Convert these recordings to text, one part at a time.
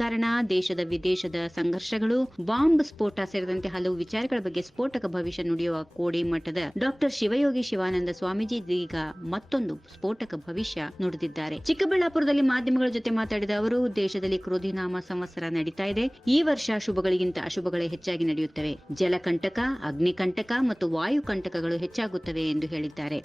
ರಾಜಕಾರಣ ದೇಶದ ವಿದೇಶದ ಸಂಘರ್ಷಗಳು, ಬಾಂಬ್ ಸ್ಫೋಟ ಸೇರಿದಂತೆ ಹಲವು ವಿಚಾರಗಳ ಬಗ್ಗೆ ಸ್ಫೋಟಕ ಭವಿಷ್ಯ ನುಡಿಯುವ ಕೋಡಿ ಮಠದ ಡಾಕ್ಟರ್ ಶಿವಯೋಗಿ ಶಿವಾನಂದ ಸ್ವಾಮೀಜಿ ಇದೀಗ ಮತ್ತೊಂದು ಸ್ಫೋಟಕ ಭವಿಷ್ಯ ನುಡಿದಿದ್ದಾರೆ. ಚಿಕ್ಕಬಳ್ಳಾಪುರದಲ್ಲಿ ಮಾಧ್ಯಮಗಳ ಜೊತೆ ಮಾತಾಡಿದ ಅವರು, ದೇಶದಲ್ಲಿ ಕ್ರೋಧಿನಾಮ ಸಂವತ್ಸರ ನಡೀತಾ ಇದೆ. ಈ ವರ್ಷ ಶುಭಗಳಿಗಿಂತ ಅಶುಭಗಳೇ ಹೆಚ್ಚಾಗಿ ನಡೆಯುತ್ತವೆ. ಜಲಕಂಟಕ, ಅಗ್ನಿಕಂಟಕ ಮತ್ತು ವಾಯು ಕಂಟಕಗಳು ಹೆಚ್ಚಾಗುತ್ತವೆ ಎಂದು ಹೇಳಿದ್ದಾರೆ.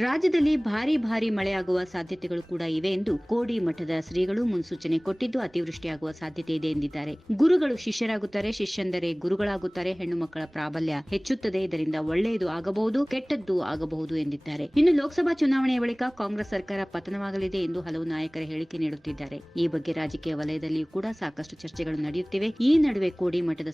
ರಾಜ್ಯದಲ್ಲಿ ಭಾರಿ ಭಾರಿ ಮಳೆಯಾಗುವ ಸಾಧ್ಯತೆಗಳು ಕೂಡ ಇವೆ ಎಂದು ಕೋಡಿ ಮಠದ ಶ್ರೀಗಳು ಮುನ್ಸೂಚನೆ ಕೊಟ್ಟಿದ್ದು, ಅತಿವೃಷ್ಟಿಯಾಗುವ ಸಾಧ್ಯತೆ ಇದೆ ಎಂದಿದ್ದಾರೆ. ಗುರುಗಳು ಶಿಷ್ಯರಾಗುತ್ತಾರೆ, ಶಿಷ್ಯಂದರೆ ಗುರುಗಳಾಗುತ್ತಾರೆ. ಹೆಣ್ಣು ಮಕ್ಕಳ ಪ್ರಾಬಲ್ಯ ಹೆಚ್ಚುತ್ತದೆ. ಇದರಿಂದ ಒಳ್ಳೆಯದು ಆಗಬಹುದು, ಕೆಟ್ಟದ್ದು ಆಗಬಹುದು ಎಂದಿದ್ದಾರೆ. ಇನ್ನು ಲೋಕಸಭಾ ಚುನಾವಣೆಯ ಬಳಿಕ ಕಾಂಗ್ರೆಸ್ ಸರ್ಕಾರ ಪತನವಾಗಲಿದೆ ಎಂದು ಹಲವು ನಾಯಕರ ಹೇಳಿಕೆ ನೀಡುತ್ತಿದ್ದಾರೆ. ಈ ಬಗ್ಗೆ ರಾಜಕೀಯ ವಲಯದಲ್ಲಿಯೂ ಕೂಡ ಸಾಕಷ್ಟು ಚರ್ಚೆಗಳು ನಡೆಯುತ್ತಿವೆ. ಈ ನಡುವೆ ಕೋಡಿ ಮಠದ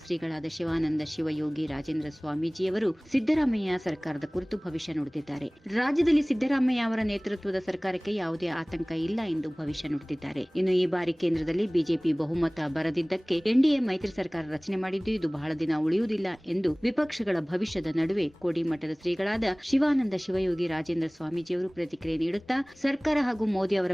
ಶ್ರೀಗಳಾದ ಶಿವಾನಂದ ಶಿವಯೋಗಿ, ರಾಜೇಂದ್ರ ಸ್ವಾಮೀಜಿಯವರು ಸಿದ್ದರಾಮಯ್ಯ ಸರ್ಕಾರದ ಕುರಿತು ಭವಿಷ್ಯ ನುಡಿದಿದ್ದಾರೆ. ರಾಜ್ಯದಲ್ಲಿ ಸಿದ್ದರಾಮಯ್ಯ ಅವರ ನೇತೃತ್ವದ ಸರ್ಕಾರಕ್ಕೆ ಯಾವುದೇ ಆತಂಕ ಇಲ್ಲ ಎಂದು ಭವಿಷ್ಯ ನುಡಿದಿದ್ದಾರೆ. ಇನ್ನು ಈ ಬಾರಿ ಕೇಂದ್ರದಲ್ಲಿ ಬಿಜೆಪಿ ಬಹುಮತ ಬರದಿದ್ದಕ್ಕೆ ಎನ್ಡಿಎ ಮೈತ್ರಿ ಸರ್ಕಾರ ರಚನೆ ಮಾಡಿದ್ದು ಇದು ಬಹಳ ದಿನ ಉಳಿಯುವುದಿಲ್ಲ ಎಂದು ವಿಪಕ್ಷಗಳ ಭವಿಷ್ಯದ ನಡುವೆ ಕೋಡಿಮಠದ ಶ್ರೀಗಳಾದ ಶಿವಾನಂದ ಶಿವಯೋಗಿ ರಾಜೇಂದ್ರ ಸ್ವಾಮೀಜಿಯವರು ಪ್ರತಿಕ್ರಿಯೆ ನೀಡುತ್ತಾ ಸರ್ಕಾರ ಹಾಗೂ ಮೋದಿ ಅವರ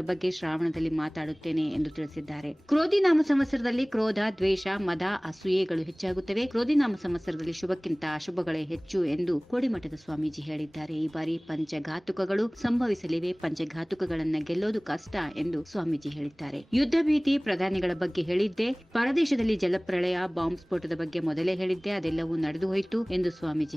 ಬಗ್ಗೆ ಶ್ರಾವಣದಲ್ಲಿ ಮಾತಾಡುತ್ತೇನೆ ಎಂದು ತಿಳಿಸಿದ್ದಾರೆ. ಕ್ರೋಧಿ ನಾಮ ಸಂವತ್ಸರದಲ್ಲಿ ಕ್ರೋಧ, ದ್ವೇಷ, ಮದ, ಅಸೂಯೆಗಳು ಹೆಚ್ಚಾಗುತ್ತವೆ. ಕ್ರೋಧಿ ನಾಮ ಸಂವತ್ಸರದಲ್ಲಿ ಶುಭಕ್ಕಿಂತ ಅಶುಭಗಳೇ ಹೆಚ್ಚು ಎಂದು ಕೋಡಿಮಠದ ಸ್ವಾಮೀಜಿ ಹೇಳಿದ್ದಾರೆ. ಈ ಬಾರಿ ಪಂಚಘಾತುಕಗಳು ಸಂಭವಿಸಲಿವೆ. ಪಂಚಘಾತುಕಗಳನ್ನ ಗೆಲ್ಲೋದು ಕಷ್ಟ ಎಂದು ಸ್ವಾಮೀಜಿ ಹೇಳಿದ್ದಾರೆ. ಯುದ್ಧ ಭೀತಿ ಪ್ರಧಾನಿಗಳ ಬಗ್ಗೆ ಹೇಳಿದ್ದೆ. ಪರದೇಶದಲ್ಲಿ ಜಲಪ್ರಳಯ, ಬಾಂಬ್ ಸ್ಫೋಟದ ಬಗ್ಗೆ ಮೊದಲೇ ಹೇಳಿದ್ದೆ. ಅದೆಲ್ಲವೂ ನಡೆದು ಹೋಯಿತು ಎಂದು ಸ್ವಾಮೀಜಿ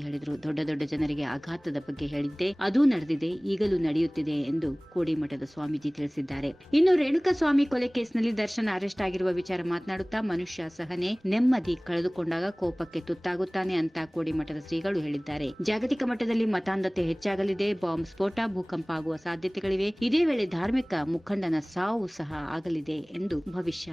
ಹೇಳಿದರು. ದೊಡ್ಡ ದೊಡ್ಡ ಜನರಿಗೆ ಆಘಾತದ ಬಗ್ಗೆ ಹೇಳಿದ್ದೆ. ಅದೂ ನಡೆದಿದೆ. ಈಗಲೂ ನಡೆಯುತ್ತಿದೆ ಎಂದು ಕೋಡಿಮಠದ ಸ್ವಾಮೀಜಿ ತಿಳಿಸಿದ್ದಾರೆ. ಇನ್ನು ರೇಣುಕಾ ಸ್ವಾಮಿ ಕೊಲೆ ಕೇಸ್ನಲ್ಲಿ ದರ್ಶನ್ ಅರೆಸ್ಟ್ ಆಗಿರುವ ವಿಚಾರ ಮಾತನಾಡುತ್ತಾ ಮನುಷ್ಯ ಸಹನೆ, ನೆಮ್ಮದಿ ಕಳೆದುಕೊಂಡಾಗ ಕೋಪಕ್ಕೆ ತುತ್ತಾಗುತ್ತಾನೆ ಅಂತ ಕೋಡಿಮಠದ ಶ್ರೀಗಳು ಹೇಳಿದ್ದಾರೆ. ಜಾಗತಿಕ ಮಟ್ಟದಲ್ಲಿ ಮತಾಂಧತೆ ಹೆಚ್ಚಾಗಲಿದೆ. ಬಾಂಬ್ ಸ್ಫೋಟ, ಭೂಕಂಪ ಆಗುವ ಸಾಧ್ಯತೆಗಳಿವೆ. ಇದೇ ವೇಳೆ ಧಾರ್ಮಿಕ ಮುಖಂಡನ ಸಾವು ಸಹ ಆಗಲಿದೆ ಎಂದು ಭವಿಷ್ಯ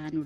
ನುಡಿದರು